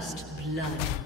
First blood.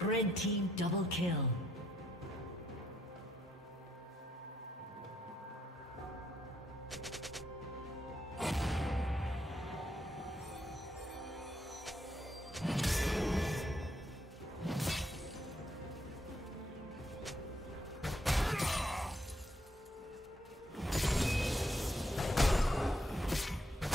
Red team double kill.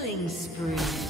Killing spree.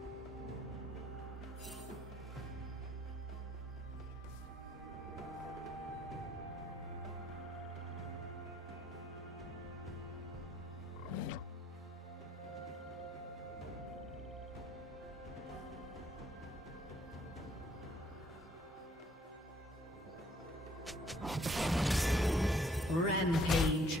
Rampage.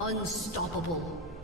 Unstoppable.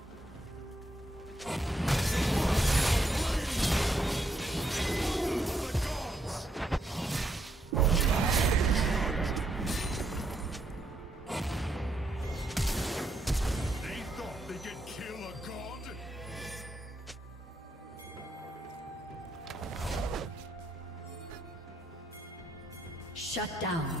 Shut down.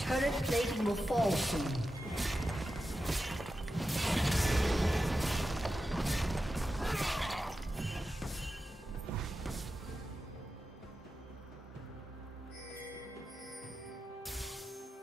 Turret plating will fall soon.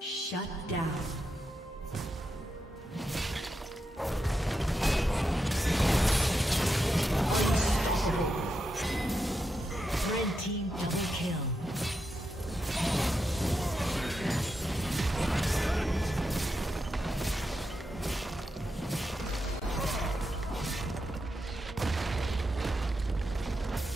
Shut down.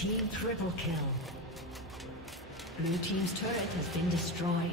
Team triple kill. Blue team's turret has been destroyed.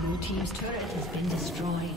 Blue team's turret has been destroyed.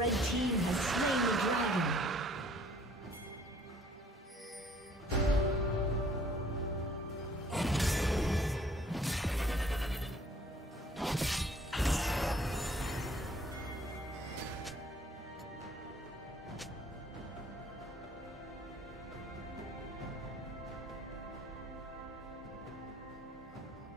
Red team has